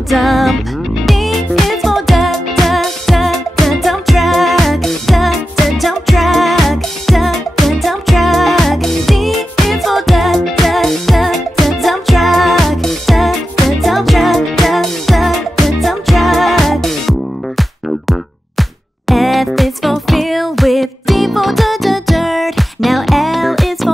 dump.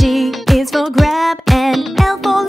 G is for grab and L for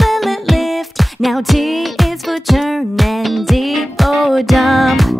lift. Now T is for turn and D for dump.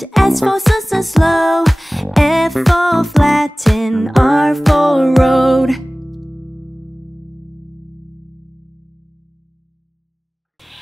And S for sus slow F for flatten R for road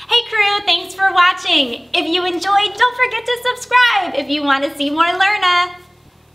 Hey crew, thanks for watching. If you enjoyed, don't forget to subscribe if you want to see more Learna.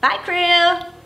Bye crew!